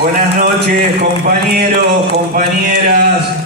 Buenas noches, compañeros, compañeras.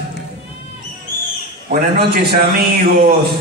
Buenas noches, amigos.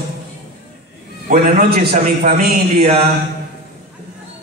Buenas noches a mi familia.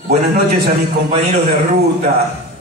Buenas noches a mis compañeros de ruta,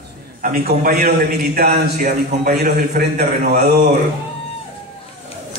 a mis compañeros de militancia, a mis compañeros del Frente Renovador,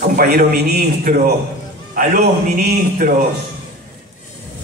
compañero ministro, a los ministros,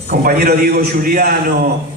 compañero Diego Giuliano,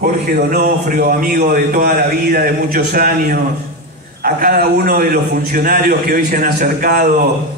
Jorge Donofrio, amigo de toda la vida, de muchos años, a cada uno de los funcionarios que hoy se han acercado,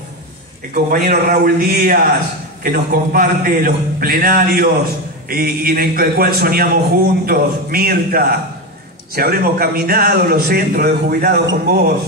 el compañero Raúl Díaz, que nos comparte los plenarios y, en el cual soñamos juntos, Mirta, si habremos caminado los centros de jubilados con vos,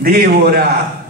Débora,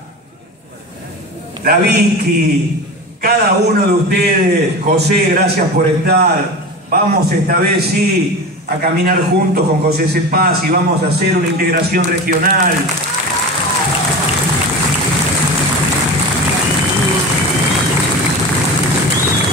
la Vicky, cada uno de ustedes, José, gracias por estar. Vamos esta vez sí a caminar juntos con José Cepaz y vamos a hacer una integración regional.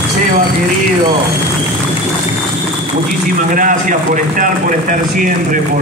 Seba, querido, muchísimas gracias por estar, por estar siempre, por,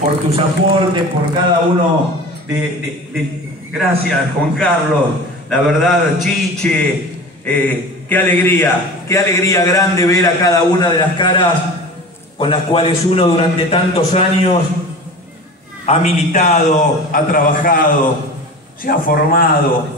por tus aportes, por cada uno de, Gracias, Juan Carlos. La verdad, Chiche, eh, qué alegría, qué alegría grande ver a cada una de las caras con las cuales uno durante tantos años ha militado, ha trabajado, se ha formado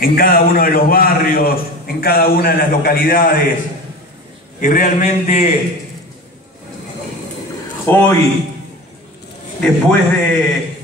en cada uno de los barrios, en cada una de las localidades. Y realmente hoy, después de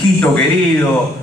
Quito querido,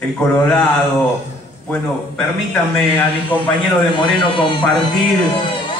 el Colorado, bueno, permítanme a mis compañeros de Moreno compartir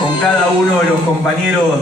con cada uno de los compañeros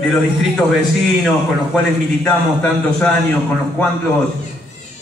de los distritos vecinos con los cuales militamos tantos años, con los cuantos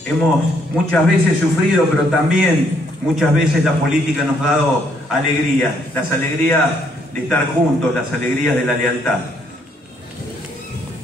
hemos muchas veces sufrido, pero también muchas veces la política nos ha dado alegría, las alegrías de estar juntos, las alegrías de la lealtad.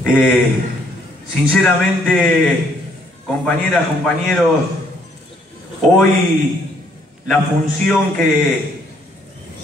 Eh, sinceramente, compañeras, compañeros, hoy la función que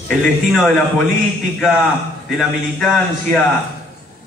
el destino de la política, de la militancia,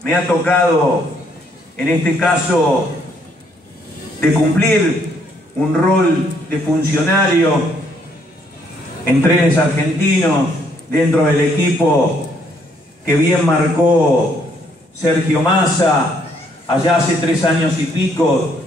me ha tocado, en este caso, de cumplir un rol de funcionario en trenes argentinos dentro del equipo que bien marcó Sergio Massa allá hace tres años y pico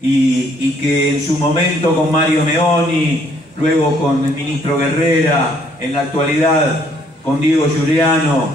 y, que en su momento con Mario Meoni, luego con el ministro Guerrera, en la actualidad con Diego Giuliano,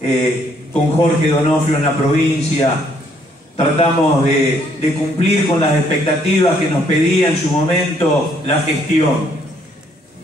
eh, con Jorge Donofrio en la provincia, tratamos de, cumplir con las expectativas que nos pedía en su momento la gestión.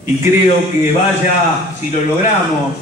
Y creo que vaya si lo logramos,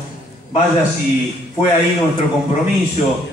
vaya si fue ahí nuestro compromiso,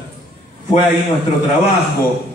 fue ahí nuestro trabajo,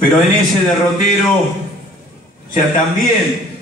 pero en ese derrotero, o sea, también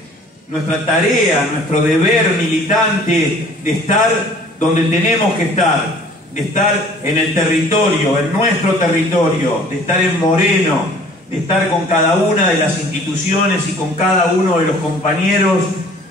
nuestra tarea, nuestro deber militante de estar donde tenemos que estar, de estar en el territorio, en nuestro territorio, de estar en Moreno, de estar con cada una de las instituciones y con cada uno de los compañeros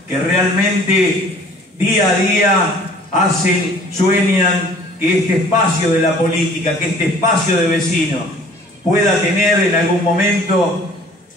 que realmente día a día hacen, sueñan que este espacio de la política, que este espacio de vecinos pueda tener en algún momento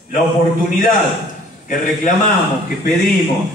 la oportunidad que reclamamos, que pedimos,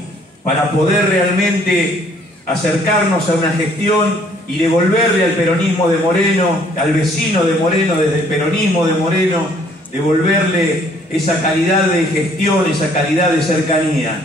para poder realmente acercarnos a una gestión y devolverle al peronismo de Moreno, al vecino de Moreno, desde el peronismo de Moreno, devolverle esa calidad de gestión, esa calidad de cercanía.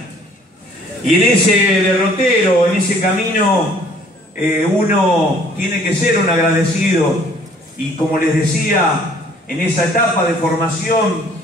Y en ese derrotero, en ese camino, eh, uno tiene que ser un agradecido. Y como les decía, en esa etapa de formación,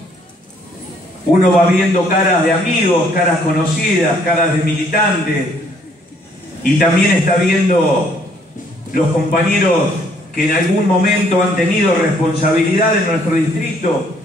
uno va viendo caras de amigos, caras conocidas, caras de militantes, y también está viendo los compañeros que en algún momento han tenido responsabilidad en nuestro distrito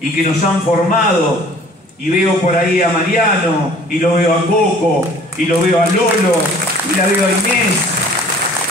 y que nos han formado. Y veo por ahí a Mariano, y lo veo a Coco, y lo veo a Lolo, y la veo a Inés.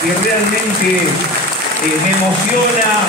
Y realmente eh, me emociona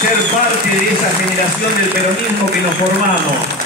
ser parte de esa generación del peronismo que nos formamos.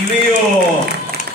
Y veo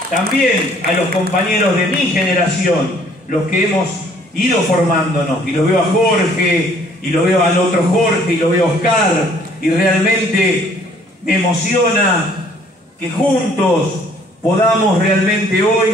también a los compañeros de mi generación los que hemos ido formándonos. Y lo veo a Jorge, y lo veo al otro Jorge, y lo veo a Oscar, y realmente me emociona que juntos podamos realmente hoy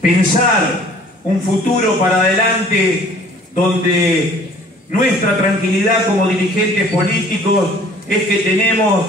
pensar un futuro para adelante donde nuestra tranquilidad como dirigentes políticos es que tenemos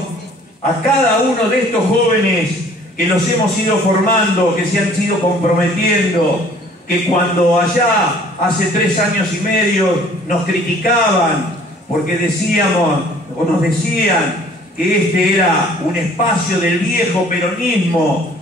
a cada uno de estos jóvenes que los hemos ido formando, que se han ido comprometiendo, que cuando allá, hace tres años y medio, nos criticaban porque decíamos o nos decían que este era un espacio del viejo peronismo,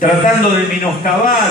tratando de menoscabar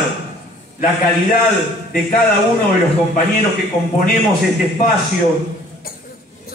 la calidad de cada uno de los compañeros que componemos este espacio.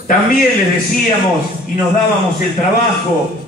También les decíamos y nos dábamos el trabajo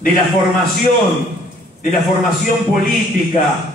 de la formación, de la formación política,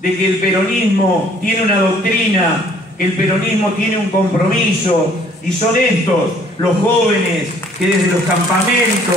de que el peronismo tiene una doctrina, el peronismo tiene un compromiso, y son estos los jóvenes que desde los campamentos,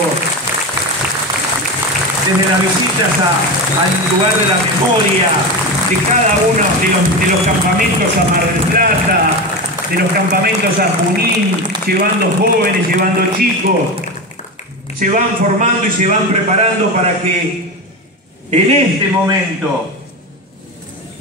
desde las visitas al lugar de la memoria, de cada uno de los, de los campamentos a Mar del Plata, de los campamentos a Junín, llevando jóvenes, llevando chicos, se van formando y se van preparando para que en este momento,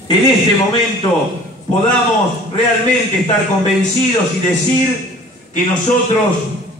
en este momento podamos realmente estar convencidos y decir que nosotros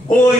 hoy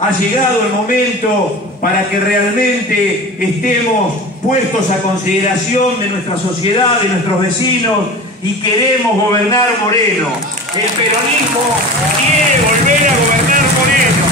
ha llegado el momento para que realmente estemos puestos a consideración de nuestra sociedad, de nuestros vecinos y queremos gobernar Moreno. El peronismo quiere volver a gobernar Moreno.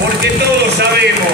Porque todos sabemos,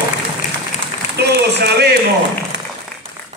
todos sabemos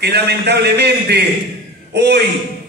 que lamentablemente hoy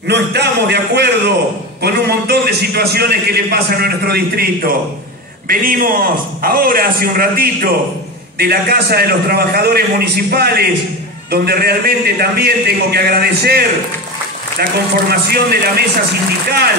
no estamos de acuerdo con un montón de situaciones que le pasan a nuestro distrito. Venimos ahora, hace un ratito, de la Casa de los Trabajadores Municipales, donde realmente también tengo que agradecer la conformación de la mesa sindical,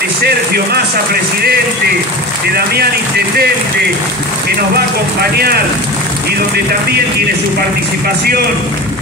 de Sergio Massa, presidente, de Damián Intendente, que nos va a acompañar y donde también tiene su participación,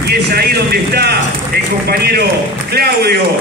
y es ahí donde está el compañero Claudio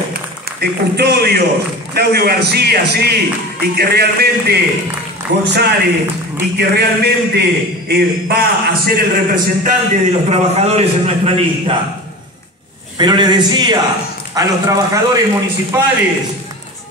de Custodios, Claudio García, sí, y que realmente González y que realmente eh, va a ser el representante de los trabajadores en nuestra lista. Pero les decía a los trabajadores municipales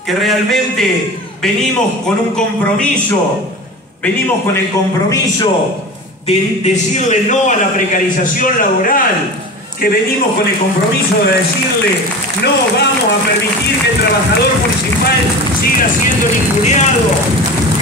que realmente venimos con un compromiso, venimos con el compromiso de decirle no a la precarización laboral, que venimos con el compromiso de decirle no vamos a permitir que el trabajador municipal siga siendo ninguneado,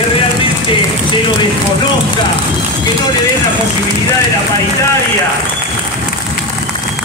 que realmente se lo desconozca, que no le den la posibilidad de la paritaria,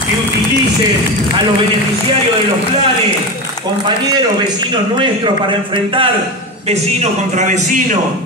que utilicen a los beneficiarios de los planes, compañeros, vecinos nuestros, para enfrentar vecinos contra vecinos.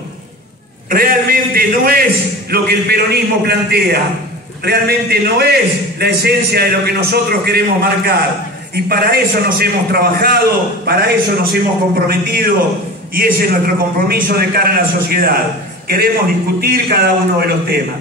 Realmente no es lo que el peronismo plantea, realmente no es la esencia de lo que nosotros queremos marcar. Y para eso nos hemos trabajado, para eso nos hemos comprometido y ese es nuestro compromiso de cara a la sociedad. Queremos discutir cada uno de los temas.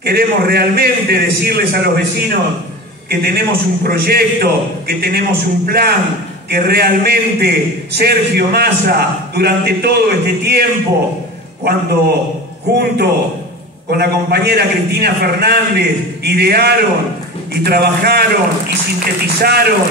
Queremos realmente decirles a los vecinos que tenemos un proyecto, que tenemos un plan, que realmente Sergio Massa durante todo este tiempo, cuando junto con la compañera Cristina Fernández idearon y trabajaron y sintetizaron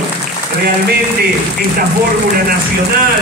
realmente esta fórmula nacional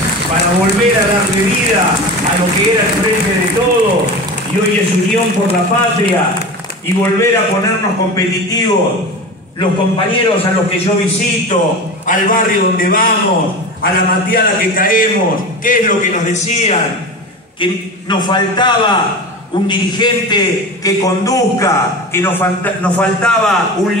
para volver a darle vida a lo que era el frente de todos y hoy es Unión por la Patria y volver a ponernos competitivos los compañeros a los que yo visito, al barrio donde vamos, a la mateada que caemos, ¿qué es lo que nos decían? Que nos faltaba un dirigente que conduzca, que nos, nos faltaba un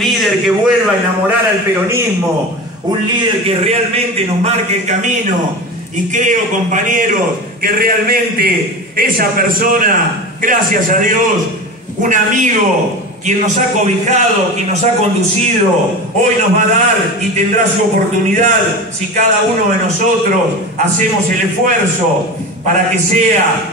líder que vuelva a enamorar al peronismo, un líder que realmente nos marque el camino. Y creo, compañeros, que realmente esa persona, gracias a Dios, un amigo, quien nos ha cobijado, quien nos ha conducido, hoy nos va a dar y tendrá su oportunidad si cada uno de nosotros hacemos el esfuerzo para que sea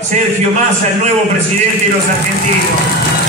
Sergio Massa el nuevo presidente de los argentinos.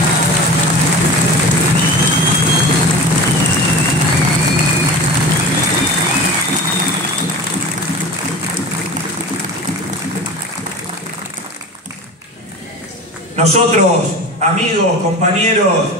Nosotros, amigos, compañeros,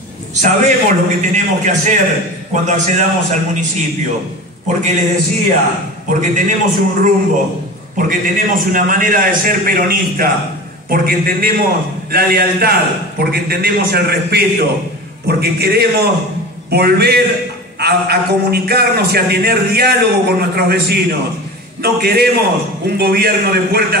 sabemos lo que tenemos que hacer cuando accedamos al municipio, porque les decía, porque tenemos un rumbo, porque tenemos una manera de ser peronista, porque entendemos la lealtad, porque entendemos el respeto, porque queremos volver a, comunicarnos y a tener diálogo con nuestros vecinos. No queremos un gobierno de puerta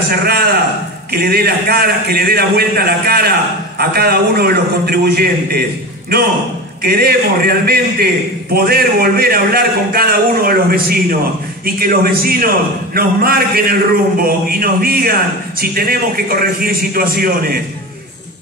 cerrada que le dé la cara, que le dé la vuelta a la cara a cada uno de los contribuyentes. No, queremos realmente poder volver a hablar con cada uno de los vecinos y que los vecinos nos marquen el rumbo y nos digan si tenemos que corregir situaciones.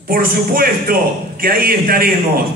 Por supuesto que ahí estaremos.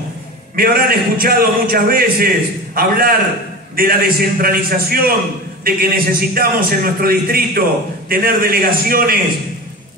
Me habrán escuchado muchas veces hablar de la descentralización, de que necesitamos en nuestro distrito tener delegaciones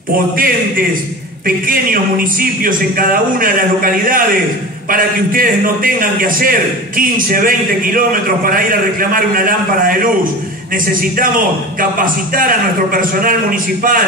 potentes, pequeños municipios en cada una de las localidades, para que ustedes no tengan que hacer 15, 20 kilómetros para ir a reclamar una lámpara de luz. Necesitamos capacitar a nuestro personal municipal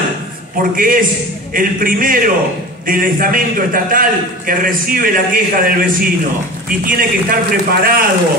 porque es el primero del estamento estatal que recibe la queja del vecino y tiene que estar preparado,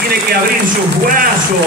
tiene que abrir sus brazos,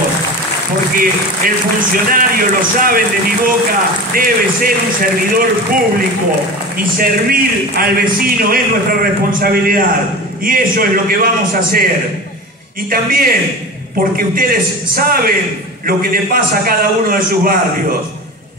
porque el funcionario, lo saben de mi boca, debe ser un servidor público y servir al vecino es nuestra responsabilidad. Y eso es lo que vamos a hacer. Y también porque ustedes saben lo que le pasa a cada uno de sus barrios.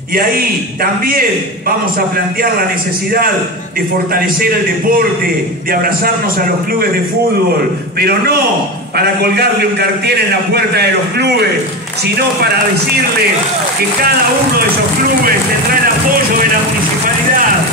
Y ahí también vamos a plantear la necesidad de fortalecer el deporte, de abrazarnos a los clubes de fútbol, pero no para colgarle un cartel en la puerta de los clubes, sino para decirle que cada uno de esos clubes tendrá el apoyo de la municipalidad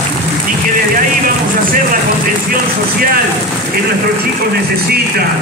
y que desde ahí vamos a hacer la contención social que nuestros chicos necesitan.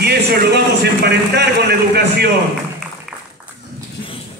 Y eso lo vamos a emparentar con la educación.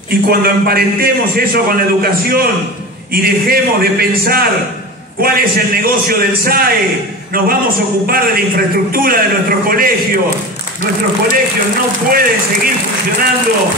Y cuando emparentemos eso con la educación y dejemos de pensar cuál es el negocio del SAE, nos vamos a ocupar de la infraestructura de nuestros colegios. Nuestros colegios no pueden seguir funcionando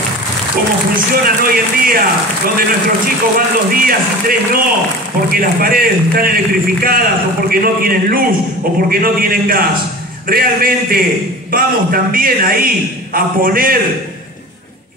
como funcionan hoy en día, donde nuestros chicos van dos días y tres no, porque las paredes están electrificadas o porque no tienen luz o porque no tienen gas. Realmente vamos también ahí a poner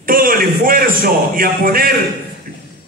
todo el esfuerzo y a poner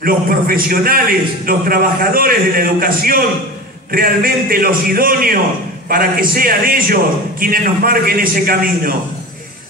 los profesionales, los trabajadores de la educación, realmente los idóneos para que sean ellos quienes nos marquen ese camino.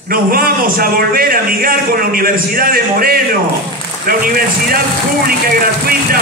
Nos vamos a volver a amigar con la Universidad de Moreno, la universidad pública y gratuita,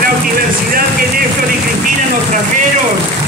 la universidad que Néstor y Cristina nos trajeron,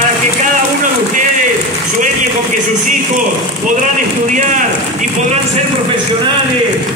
para que cada uno de ustedes sueñe con que sus hijos podrán estudiar y podrán ser profesionales.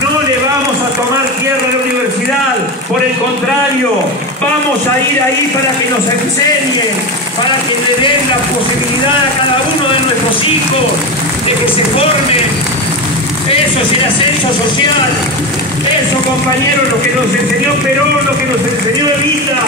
No le vamos a tomar tierra a la universidad, por el contrario, vamos a ir ahí para que nos enseñen, para que le den la posibilidad a cada uno de nuestros hijos de que se formen. Eso es el ascenso social. Eso, compañeros, lo que nos enseñó Perón, lo que nos enseñó Evita.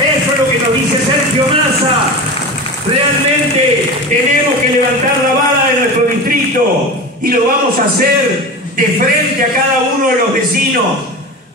Eso es lo que nos dice Sergio Massa. Realmente tenemos que levantar la vara de nuestro distrito y lo vamos a hacer de frente a cada uno de los vecinos,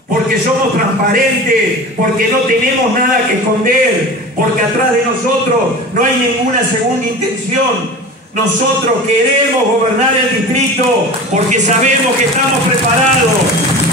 porque somos transparentes, porque no tenemos nada que esconder, porque atrás de nosotros no hay ninguna segunda intención. Nosotros queremos gobernar el distrito porque sabemos que estamos preparados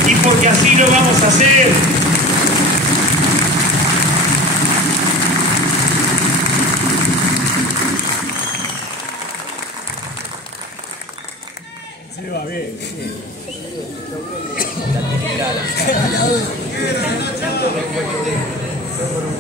y porque así lo vamos a hacer.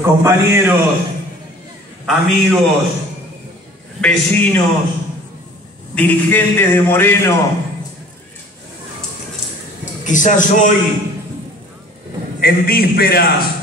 Compañeros, amigos, vecinos, dirigentes de Moreno, quizás hoy, en vísperas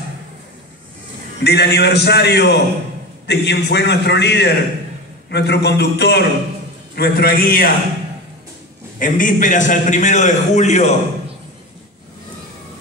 del aniversario de quien fue nuestro líder, nuestro conductor, nuestra guía, en vísperas al primero de julio,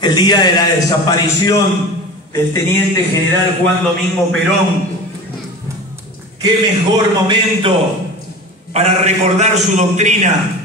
el día de la desaparición del teniente general Juan Domingo Perón, qué mejor momento para recordar su doctrina.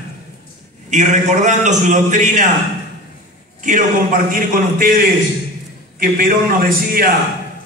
Y recordando su doctrina, quiero compartir con ustedes que Perón nos decía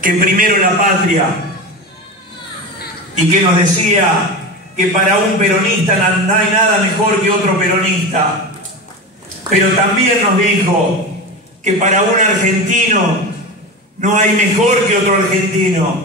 que primero la patria y que nos decía que para un peronista no hay nada mejor que otro peronista, pero también nos dijo que para un argentino no hay mejor que otro argentino.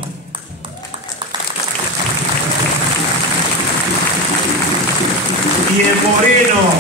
Y en Moreno,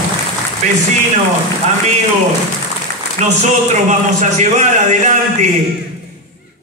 vecinos, amigos, nosotros vamos a llevar adelante,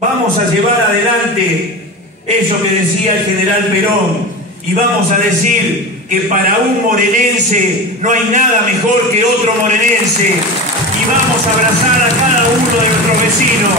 vamos a llevar adelante eso que decía el general Perón, y vamos a decir que para un morenense no hay nada mejor que otro morenense, y vamos a abrazar a cada uno de nuestros vecinos,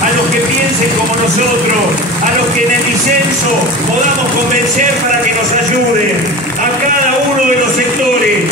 a los que piensen como nosotros, a los que en el disenso podamos convencer para que nos ayuden, a cada uno de los sectores,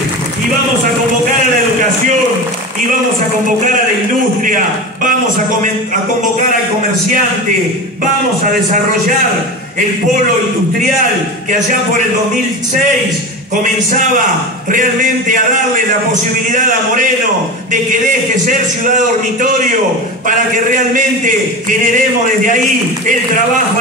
y vamos a convocar a la educación, y vamos a convocar a la industria, vamos a, convocar al comerciante, vamos a desarrollar el polo industrial que allá por el 2006 comenzaba realmente a darle la posibilidad a Moreno de que deje ser ciudad dormitorio para que realmente generemos desde ahí el trabajo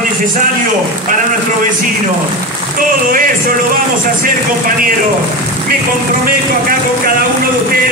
necesario para nuestros vecinos. Todo eso lo vamos a hacer, compañeros. Me comprometo acá con cada uno de ustedes,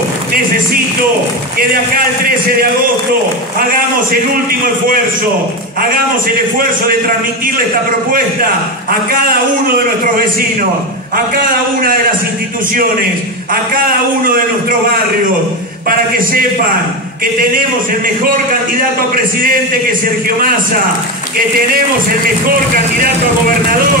necesito que de acá al 13 de agosto hagamos el último esfuerzo, hagamos el esfuerzo de transmitirle esta propuesta a cada uno de nuestros vecinos, a cada una de las instituciones, a cada uno de nuestros barrios, para que sepan que tenemos el mejor candidato a presidente que Sergio Massa, que tenemos el mejor candidato a gobernador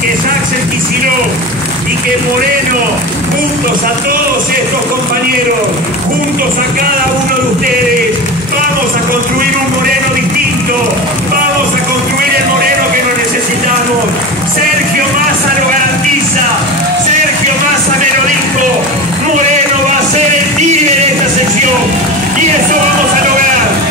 que es Axel Kicillof, y que Moreno, juntos a todos estos compañeros, juntos a cada uno de ustedes,